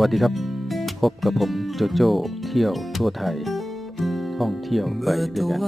วัสดีครับ พบกับผมโจโจ้เที่ยวทั่วไทย ท่องเที่ยวไปด้วยกัน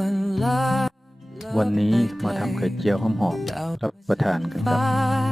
วันนี้มาทำไข่เจียวหอมๆรับประทานกันครับ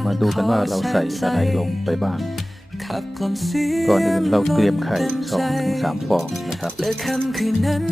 มาดูกันว่าเราใส่อะไรลงไปบ้าง ก่อนอื่นเราเตรียมไข่2-3ฟองนะครับ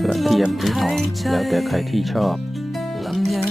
กระเทียมหรือหอมแล้วแต่ใครที่ชอบ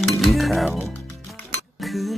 ซีอิ๊วขาว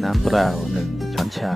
น้ำเปล่าหนึ่งช้อนชา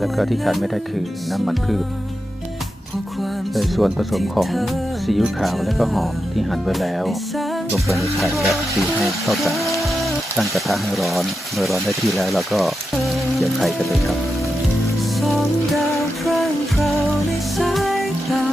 แล้วก็ที่ขาดไม่ได้คือน้ำมันพืช โดยส่วนผสมของซีอิ๊วขาวและก็หอมที่หั่นไว้แล้ว ลงไปในไข่และตีให้เข้ากันตั้งกระทะให้ร้อน เมื่อร้อนได้ที่แล้วเราก็เจียวไข่กันเลยครับส่วนสายตา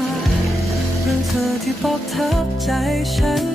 เรื่องเธอที่บอกทับใจฉัน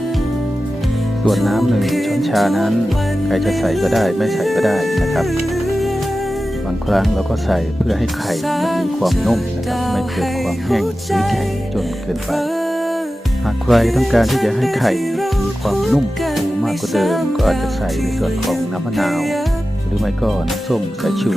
ส่วนน้ำหนึ่งช้อนชานั้น ใครจะใส่ก็ได้ไม่ใส่ก็ได้นะครับางครั้งเราก็ใส่เพื่อให้ไข่มันมีความนุ่มนะครับไม่เกิดความแห้งหรือแข็งจนเกินไป หากใครต้องการที่จะให้ไข่มีความนุ่มฟูมากกว่าเดิม ก็อาจจะใส่ในส่วนของน้ำมะนาว หรือไม่ก็น้ำส้มสายชู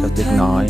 สักเล็กน้อย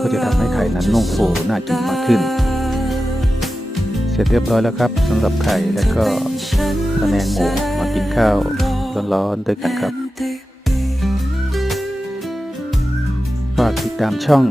ก็จะทำให้ไข่นั้นนุ่มฟูน่ากินมากขึ้น เสร็จเรียบร้อยแล้วครับสำหรับไข่และก็ะแนงหมูมากินข้าวร้อนๆด้วยกันครับากติดตามช่อง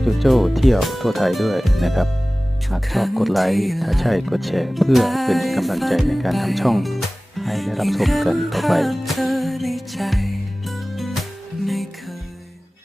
โจโจ้เที่ยวทั่วไทยด้วยนะครับ หากชอบกดไลค์ ถ้าใช่กดแชร์ เพื่อเป็นกำลังใจในการทำช่องให้ได้รับชมกันต่อไปเธอในใจ